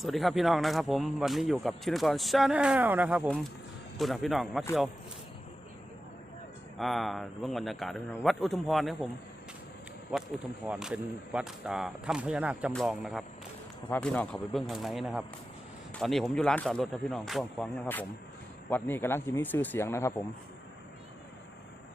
สวัสดีครับพี่น้องนะครับ ผมวันนี้อยู่กับชินกรชาแนลนะครับ ผมคุณพี่น้องมาเที่ยวอ่าเบื้องบรรยากาศวัดอุทุมพรนะครับผม วัดอุทุมพรเป็นวัดอ่าถ้ำพญานาคจำลองนะครับพาพี่น้องเข้าไปเบื้องข้างในนะครับ ตอนนี้ผมอยู่ร้านจอดรถครับพี่น้องกว้างขวางนะครับ ผม วัดนี้กำลังจะมีชื่อเสียงนะครับ ผม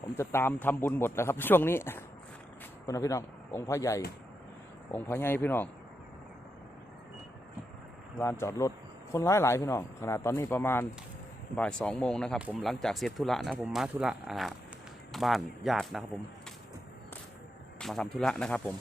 ผมจะตามทำบุญหมดนะครับ ช่วงนี้คุณพี่น้ององค์พระใหญ่ องค์พระใหญ่พี่น้อง ลานจอดรถคนร้ายหลายพี่น้องขนาดตอนนี้ประมาณบ่ายสองโมงนะครับ ผมหลังจากเสร็จธุระนะผมมาธุระอ่าบ้านญาตินะครับผม มาทำธุระนะครับผม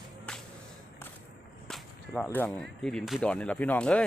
ธุระเรื่องที่ดินที่ดอนนี่แหละพี่น้องเอ้ย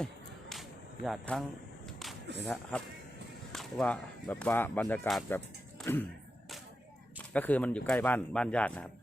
ญาติทั้งนี่นะครับว่าแบบว่าบรรยากาศแบบ ก็คือมันอยู่ใกล้บ้านบ้านญาตินะครับ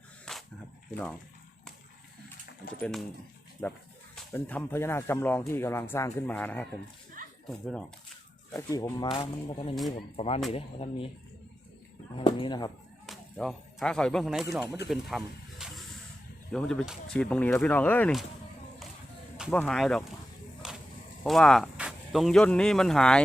นะครับ พี่น้อง มันจะเป็นแบบ เป็นทำพญานาคจำลองที่กำลังสร้างขึ้นมานะครับผมโอ้พี่น้องไอ้ที่ผมมา มันท่างนี้ผมประมาณนี้เด้มาทำนี้ท่างนี้นะครับ เดี๋ยวขาเข่าไปเบื้องข้างในพี่น้องมันจะเป็นทำเดี๋ยวมันจะไปฉีดตรงนี้แล้วพี่น้องเอ้ยนี่บ่หายดอก เพราะว่าตรงย่นนี้มันหาย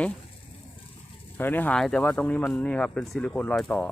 แถวนี้หายแต่ว่าตรงนี้มันนี่ครับเป็นซิลิโคนรอยต่อ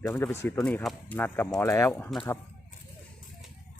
เดี๋ยวมันจะไปฉีดตัวนี้ครับ นัดกับหมอแล้วนะครับ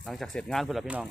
หลังจากเสร็จงานเพื่อนละพี่น้อง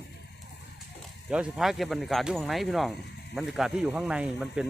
เดี๋ยวสิพาเก็บบรรยากาศอยู่ข้างในพี่น้องบรรยากาศที่อยู่ข้างในมันเป็น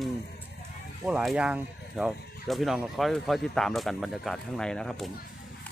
โอ้หลายอย่างเดี๋ยวเดี๋ยวพี่น้องค่อยค่อยติดตามแล้วกันบรรยากาศข้างในนะครับผม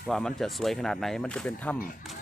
ว่ามันจะสวยขนาดไหน มันจะเป็นถ้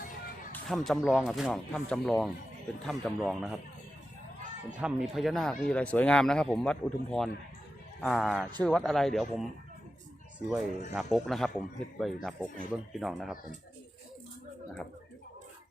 ำถ้ำจำลองอะพี่น้องถ้ำจำลองเป็นถ้ำจำลองนะครับ เป็นถ้ำมีพญานาคมีอะไรสวยงามนะครับ ผมวัดอุทุมพรอ่า ชื่อวัดอะไร เดี๋ยวผมซื้อไว้หนาปกนะครับ ผมเฮ็ดไว้หนาปกให้เบิ้องพี่น้องนะครับ ผมนะครับ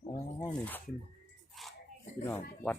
อ๋อนี่ พี่น้องวัด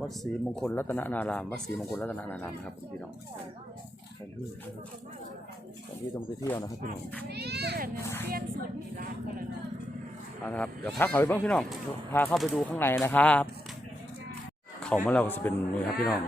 วัดศรีมงคลรัตนานาราม วัดศรีมงคลรัตนานารามนะครับพี่น้องแผนที่นะครับแผนที่ตรงไปเที่ยวนะครับพี่น้องเลยเปลี่ยนะครับ เดี๋ยวพาเขาไปบ้างพี่น้อง พาเข้าไปดูข้างในนะครับ เขาเมาแล้วก็จะเป็นนี่ครับพี่น้อง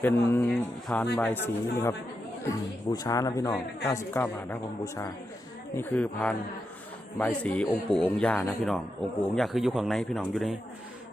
เป็นพานใบสีนี่ครับ บูชานะพี่น้อง 99 บาทนะครับผมบูชา นี่คือพาน บายสีองค์ปู่องค์ย่านะพี่น้ององค์ปู่องค์ย่าคืออยู่ข้างในพี่น้องอยู่ใน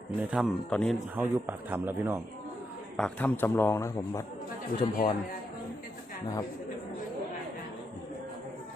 อยู่ในถ้ำตอนนี้เขาอยู่ปากถ้ำแล้วพี่น้อง ปากถ้ำจำลองนะครับผมวัดอุทุมพรนะครับ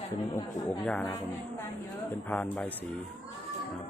เป็นองค์ปู่องค์ย่านะครับผมเป็นพานใบายสีนะครับ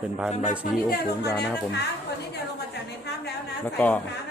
เป็นพานใบายสีองค์ปู่องค์ย่านะครับผมคนที่จะลงมาจากในถ้ำแล้วนะแล้วก็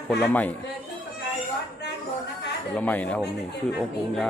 ผลไม้เดินขึ้นสกายวัดด้านบนนะคะผลไม้นะครับผมนี่คือองค์ปู่องค์ย่า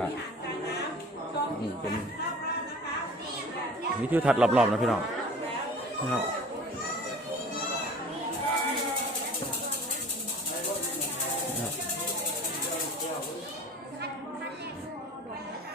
ชมอืมเป็น นี่ที่ทัดรอบๆนะพี่น้องนะครับนะครับ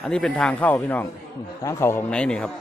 อันนี้เป็นทางเข้าพี่น้อง ทางเข้าของไหนนี่ครับ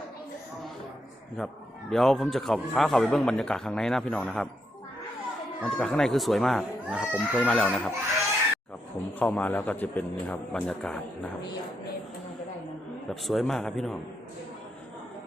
นี่ครับ เดี๋ยวผมจะข้าพาเข้าไปเบื้องบรรยากาศข้างในนะพี่น้องนะครับบรรยากาศข้างในคือสวยมากนะครับ ผมเคยมาแล้วนะครับครับผมเข้ามาแล้วก็จะเป็นนี่ครับบรรยากาศนะครับ แบบสวยมากครับพี่น้อง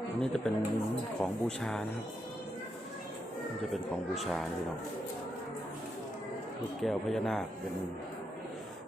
อันนี้จะเป็นของบูชานะครับนี่จะเป็นของบูชานะพี่น้องลูกแก้วพญานาคเป็น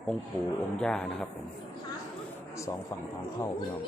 องค์ปู่องค์ย่านะครับผมสองฝั่งทางเข้าพี่น้อง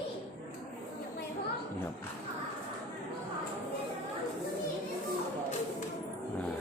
นี่ครับอ่า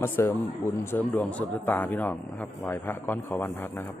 มาเสริมบุญเสริมดวงเสริมชะตาพี่น้องนะครับไหว้พระก้อนขอวันพักนะครับ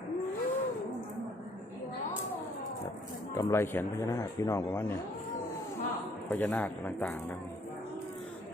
กำไรแขนพญานาคพี่น้องประมาณเนี่ย พญานาคต่างๆนะครับ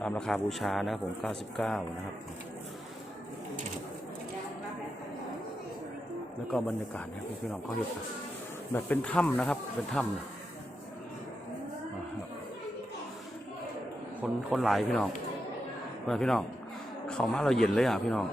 ตามราคาบูชานะครับผม 99 นะครับ แล้วก็บรรยากาศนะครับพี่น้องเขาเห็นแบบเป็นถ้ำนะครับ เป็นถ้ำนะอ่าคนคนหลายพี่น้องเพื่อนพี่น้อง เข้ามาเราเย็นเลยอะพี่น้อง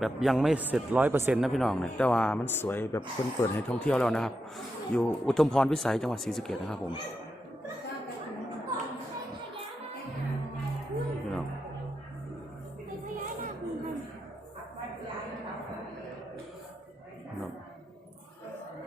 แบบยังไม่เสร็จร้อยเปอร์เซ็นต์นะพี่น้องเนี่ยแต่ว่ามันสวยแบบเพิ่นเปิดให้ท่องเที่ยวแล้วนะครับ อยู่อุทุมพรพิสัยจังหวัดศรีสะเกษนะครับผม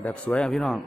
แบบสวยอะพี่น้อง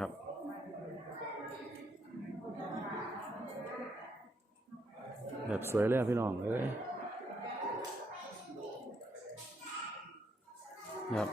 ครับแบบสวยเลยอะพี่น้องเอ้ยครับ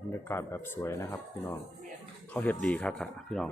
บรรยากาศแบบสวยนะครับ พี่น้องเขาเห็ดดีครับค่ะพี่น้อง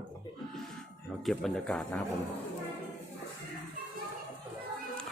เราเก็บบรรยากาศนะครับผม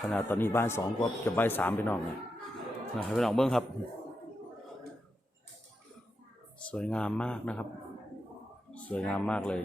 ขนาดตอนนี้บ้านสองกว่าจะบ่ายสามพี่น้องเนี่ยนะครับพี่น้องเบิ้งครับ สวยงามมากนะครับ สวยงามมากเลย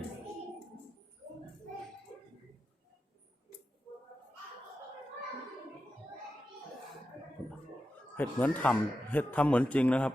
เห็ดเหมือนทำเห็ดทำเหมือนจริงนะครับ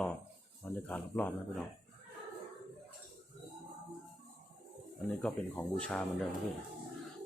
รอบๆบรรยากาศรอบๆนะพี่น้อง อันนี้ก็เป็นของบูชาเหมือนเดิมพี่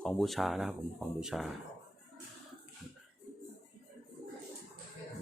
ของบูชานะครับผมของบูชา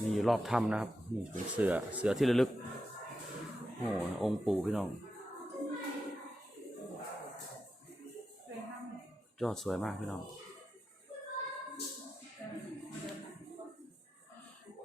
นี่อยู่รอบถ้ำนะครับ นี่เป็นเสือเสือที่ระลึก โอ้โหองค์ปู่พี่น้องยอดสวยมากพี่น้อง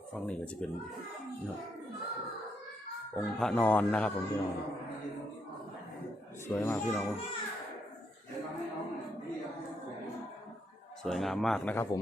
ฝั่งนี้ก็จะเป็นนี่ครับองค์พระนอนนะครับผมพี่น้อง สวยมากพี่น้อง สวยงามมากนะครับผม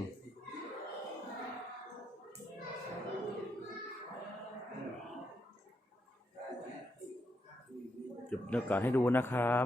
เก็บบรรยากาศให้ดูนะครับ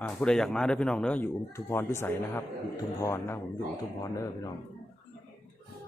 อ่าผู้ใดอยากมาเด้อพี่น้องเด้ออยู่อุทุมพรพิสัยนะครับอุทุมพรนะผมอยู่อุทุมพรเด้อพี่น้อง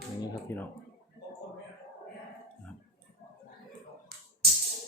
อย่างนี้ครับพี่น้องนะครับ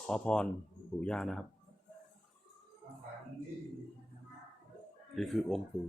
ขอพรปู่ย่านะครับ นี่คือองค์ปู่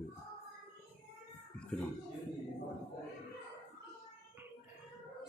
พี่น้อง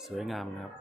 สวยงามนะครับ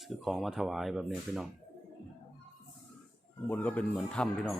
ซื้อของมาถวายแบบนี้พี่น้องบนก็เป็นเหมือนถ้ำพี่น้อง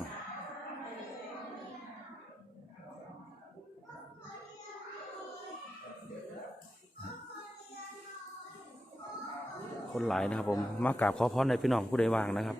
คนหลายนะครับผมมากราบขอพรในพี่น้องผู้ใดวางนะครับ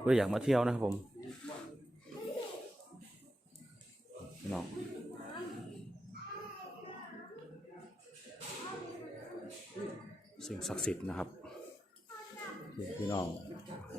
ผู้อยากมาเที่ยวนะครับผม สิ่งศักดิ์สิทธิ์นะครับพี่น้อง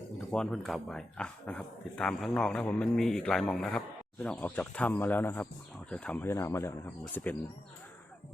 อุทพรเพิ่นกลับไปอะนะครับ ติดตามข้างนอกนะผมมันมีอีกหลายมองนะครับพี่น้องออกจากถ้ำมาแล้วนะครับออกจากถ้ำพญานาคมาแล้วนะครับผมจะเป็น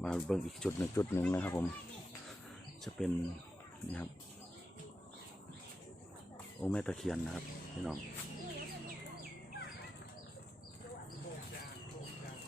มาเบิ่งอีกจุดหนึ่งจุดหนึ่งนะครับ ผมจะเป็นนี่ครับองค์แม่ตะเคียนนะครับพี่น้อง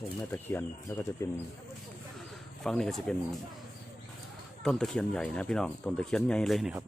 องค์แม่ตะเคียนแล้วก็จะเป็นฝั่งนี้ก็จะเป็น ต้นตะเคียนใหญ่นะพี่น้อง ต้นตะเคียนใหญ่เลยนี่ครับ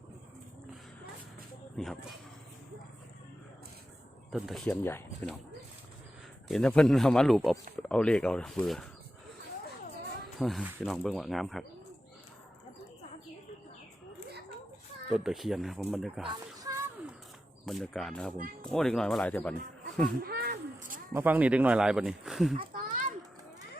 นี่ครับ ต้นตะเคียนใหญ่นะพี่น้อง เห็นนะเพิ่นเอามาหลูบเอาเอาเลขเอาเบื่อพี่น้องเบิ่งว่างามครับต้นตะเคียนนะครับผมบรรยากาศ บรรยากาศนะครับผม โอ้เด็กหน่อยมาหลายเท่าบัดนี้ มาฟังนี่เด็กหน่อยหลายบัดนี้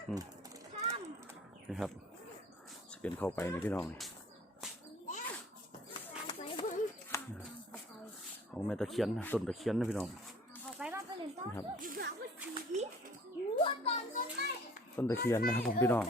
อืมนี่ครับ เป็นเข้าไปนี่พี่น้องของแม่ตะเคียนต้นตะเคียนนะพี่น้องนต้นนะครับต้นตะเคียนนะครับผมพี่น้อง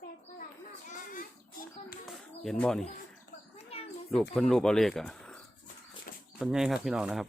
แปลกประหลาดมากมีต้นไม้เห็นบ่นี่รูปเพิ่นรูปเอาเลขอะต้นใหญ่ครับพี่น้องนะครับ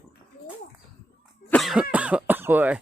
โอ้ย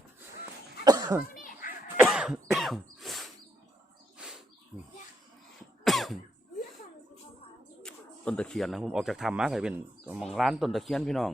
ต้นตะเคียนนะผมออกจากถ้ำมาเคยเป็นมองร้านต้นตะเคียนพี่น้อง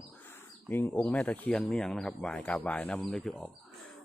มีองค์แม่ตะเคียนมีอย่างนะครับไหวกาบไหวนะผมเลยที่ออก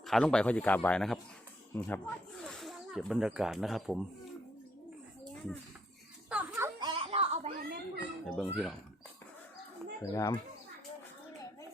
ขาลงไปเขาจะกาบไหวนะครับนี่ครับเก็บบรรยากาศนะครับ ผมตอบเท้าแตะเราเอาไปให้แม่พูดในเบิ้งพี่น้องสวยงาม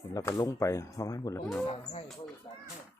ผมแล้วก็ลงไปประมาณคนละพี่น้อง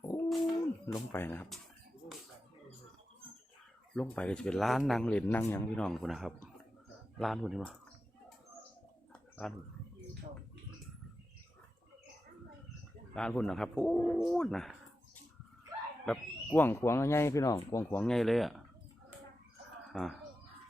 โอ้ลงไปนะครับ ลงไปก็จะเป็นร้านนั่งเล่นนั่งยังพี่น้องคนนะครับร้านคนนี้มั้ ร้านพุ่นร้านพุ่นนะครับพูดนะแบบกว้างขวางใหญ่พี่น้องกว้างขวางใหญ่เลยอะอ่า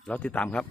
เราติดตามครับ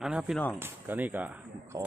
อันนะครับพี่น้องก็นี่ก็เขา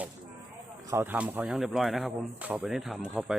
เขาทำเขายังเรียบร้อยนะครับ ผมเขาไปได้ทำเขาไป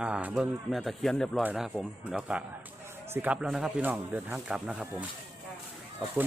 อ่าเบิ้งแม่ตะเคียนเรียบร้อยนะครับผมเดี๋ยวกะสิกลับแล้วนะครับ พี่น้องเดินทางกลับนะครับ ผมขอบคุณ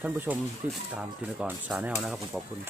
ท่านผู้ชมที่ตามทินกรชาแนลนะครับ ผมขอบคุณ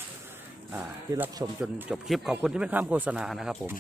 ที่รับชมจนจบคลิปขอบคุณที่ไม่ข้ามโฆษณานะครับ ผม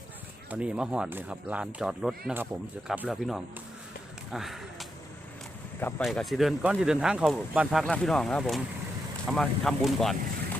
วันนี้มาหอดเลยครับลานจอดรถนะครับ ผมจะกลับแล้วพี่น้องอกลับไปกับสิเดินก้อนสิเดินทางเขาบ้านพักนะพี่น้องครับ ผมเอามาทำบุญก่อน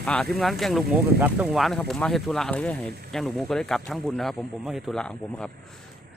อ่าทีมงานแกงลูกหมูกับกลับต้องหวานนะครับผมมาเฮ็ดธุระอะไรก็ให้แกงลูกหมูก็ได้กลับทั้งบุญนะครับ ผมผมมาเฮ็ดธุระของผมครับ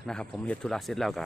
นะครับ ผมเฮ็ดธุระเสร็จแล้วก็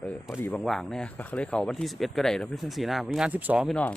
เออพอดีว่างๆเนี่ยก็เลยเขาวันที่ 11 ก็ได้แล้วพี่ทั้งสี่หน้ามีงาน 12 พี่น้อง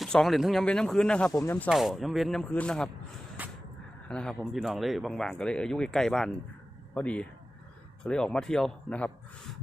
12เหรียญทั้งยำเว้นยำคืนนะครับผมยำเสาร์ยำเว้นยำคืนนะครับนะครับ ผมพี่น้องเลยบางๆก็เลยอายู่ใกล้ๆบ้านพอดีก็เลยออกมาเที่ยวนะครับ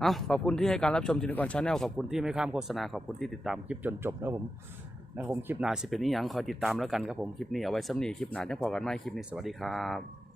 เอาขอบคุณที่ให้การรับชมจินกรชาแนลขอบคุณที่ไม่ข้ามโฆษณาขอบคุณที่ติดตามคลิปจนจบนะผมนะครับผมคลิปหนาสิเป็นนี้ยังคอยติดตามแล้วกันครับผมคลิปนี้เอาไว้ซ้ำนี้คลิปหนาจะพอกันไหมคลิปนี้สวัสดีครับ